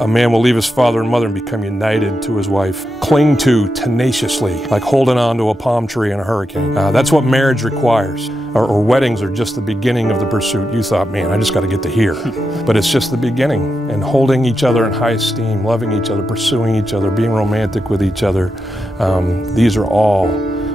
A man will leave his father and mother and become united to his wife. Cling to tenaciously, like holding on to a palm tree in a hurricane. Uh, that's what marriage requires. Or, or, weddings are just the beginning of the pursuit. You thought, man, I just got to get to here. but it's just the beginning. And holding each other in high esteem, loving each other, pursuing each other, being romantic with each other. Um, these are all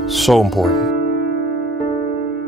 so important.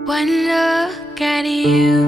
One look at you,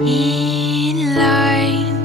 in line.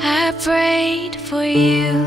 I prayed for you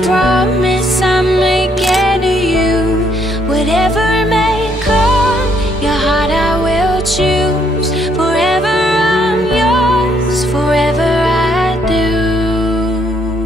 It's a promise I'm making to you. Whatever may come, your heart I will choose. Forever I'm yours, forever I do.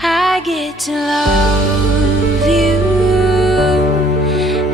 I get to love you.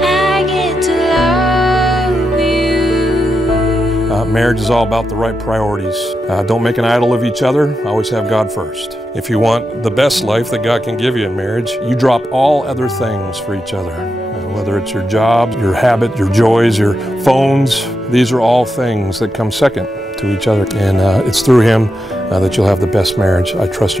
I get to love you. Marriage is all about the right priorities. Uh, don't make an idol of each other. Always have God first. If you want the best life that God can give you in marriage, you drop all other things for each other. Uh, whether it's your job, your habit, your joys, your phones, these are all things that come second to each other. And uh, it's through Him uh, that you'll have the best marriage I trust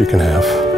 you can have.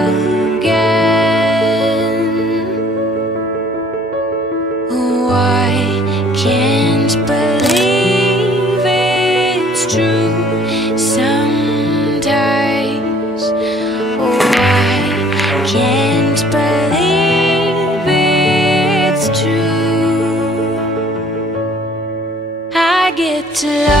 To love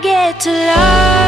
I get to love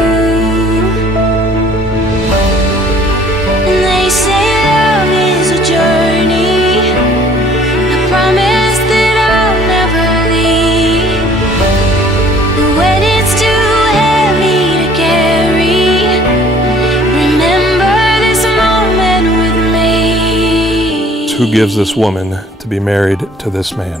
Who gives this woman to be married to this man?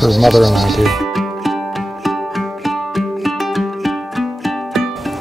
Her mother and I do.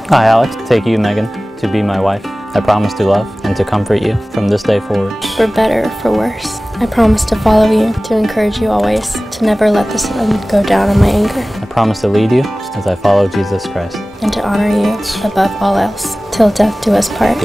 Hi, Alex, take you, Meghan, to be my wife. I promise to love and to comfort you from this day forward. For better for worse. I promise to follow you, to encourage you always, to never let the sun go down on my anger, I promise to lead you as I follow Jesus Christ. and to honor you above all else, till death do us part,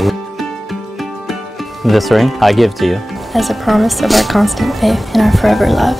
This ring I give to you. As a promise of our constant faith and our forever love.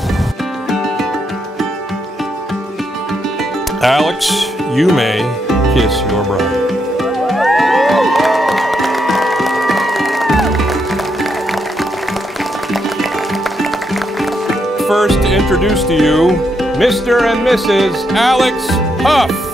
Alex, you may kiss your bride. First to introduce to you Mr. and Mrs. Alex Huff.